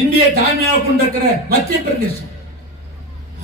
இந்திய தாய்மையாக கொண்டிருக்கிற மத்திய பிரதேசம்.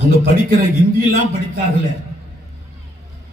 அங்க படிக்கிற ஹிந்தி எல்லாம் படித்தார்களே.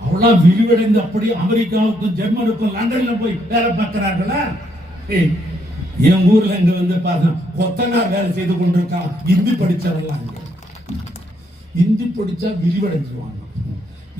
அவெல்லாம் விரிவடைந்து அப்படியே அமெரிக்காவுக்கும் ஜெர்மனுக்கும் லண்டன்ல போய் வேலை பார்க்கிறார்களா? என் ஊர்ல இங்க வந்து பாருங்க கொத்தனார் வேலை செய்து கொண்டிருக்கான் இந்தி படிச்சவெல்லாம் இந்தி படிச்சா விரிவடைஞ்சிருவாங்க.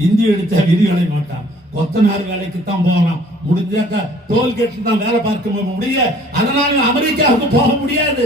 இந்தி எடுத்தா விரிவடை மாட்டான். கொத்தனார் வேலைக்கு தான் போகலாம் முடிஞ்சாக்கா டோல்கேட்ல தான் வேலை பார்க்க முடிய அதனால அமெரிக்காவுக்கு போக முடியாது.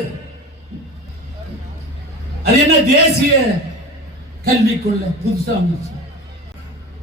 அது என்ன தேசிய கல்விக்குள்ள புதுசா வந்துச்சு?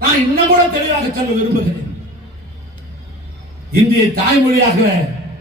நான் இன்னும் கூட தெளிவாக சொல்ல விரும்புகிறேன். இந்திய தாய்மொழியாக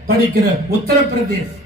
படிக்கிற உத்தரப்பிரதேஷ்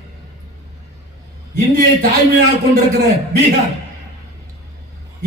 இந்தியை தாய்மையாக கொண்டிருக்கிற பீகார்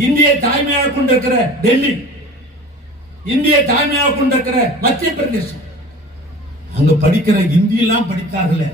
இந்திய தாய்மையாக கொண்டிருக்கிற டெல்லி இந்தியை தாய்மையாக கொண்டிருக்கிற மத்திய பிரதேசம் அங்க படிக்கிற இந்தியெல்லாம் படித்தார்களே.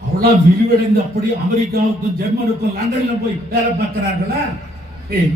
அவெல்லாம் விரிவடைந்து அப்படியே அமெரிக்காவுக்கும் ஜெர்மனுக்கும் லண்டன்ல போய் வேலை பார்க்கிறார்களா? ஏய்,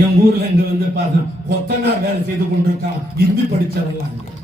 என் ஊர்ல இங்க வந்து பார்த்தா கொத்தனார் வேலை செய்து கொண்டிருக்கான் இந்தி படிச்சவெல்லாம் பேர்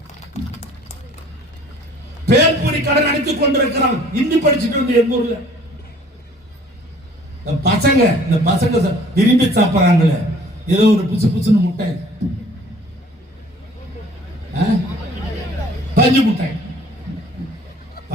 பேர்பூரி கடன் அடித்துக் கொண்டிருக்கிறான் இந்தி படிச்சுட்டு வந்து எங்க ஊர்ல? இந்த பசங்க இந்த பசங்க விரும்பி சாப்பிடுறாங்களே. ஏதோ ஒரு புசு புசுன்னு முட்டை. பஞ்சு முட்டை.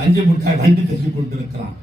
பஞ்சு முட்டை கண்டு தெரிஞ்சு கொண்டிருக்கிறான்.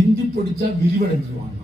இந்தி பிடிச்சா விரிவடைஞ்சிருவாங்க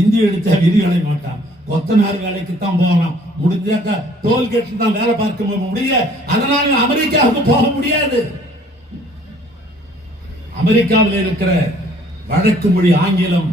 இந்தி எடுத்தா விரிவடைய மாட்டான். கொத்தனார் வேலைக்கு தான் போகலாம் முடிஞ்சாக்கா டோல்கேட்ல தான் வேலை பார்க்க முடிய அதனால அமெரிக்காவுக்கு போக முடியாது. அமெரிக்காவில் இருக்கிற வழக்கு மொழி ஆங்கிலம்.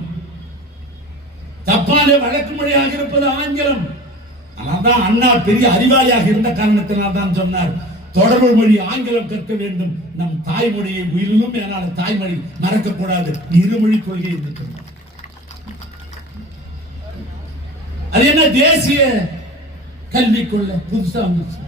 தப்பாலே வழக்கு மொழியாக இருப்பது ஆங்கிலம். அதனால்தான் அண்ணா பெரிய அறிவாளியாக இருந்த காரணத்தினால் தான் சொன்னார். தொடர்பு மொழி ஆங்கிலம் கற்க வேண்டும். நம் தாய்மொழியை உயிரிலும் என்னால் தாய்மொழி மறக்கக்கூடாது. இருமொழி கொள்கை இருக்கிறது அது என்ன தேசிய கல்விக்குள்ள புதுசா வந்துச்சு.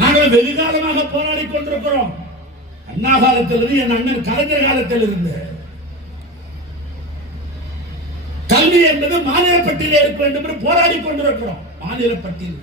நாங்கள் வெகு காலமாக போராடி கொண்டிருக்கிறோம். அண்ணா காலத்திலிருந்து என் அண்ணன் கலைஞர் காலத்தில் இருந்து கல்வி என்பது மாநில பட்டியலில் இருக்க வேண்டும் என்று போராடி கொண்டிருக்கிறோம். மாநில பட்டியல்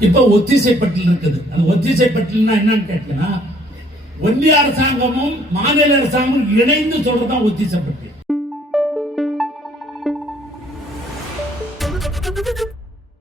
இப்போ ஒத்திசை பட்டியல் இருக்குது அந்த ஒத்திசை பட்டியல்னா என்னன்னு கேட்டீங்கன்னா ஒன்றிய அரசாங்கமும் மாநில அரசாங்கமும் இணைந்து சொல்றதான் ஒத்திசை பட்டியல்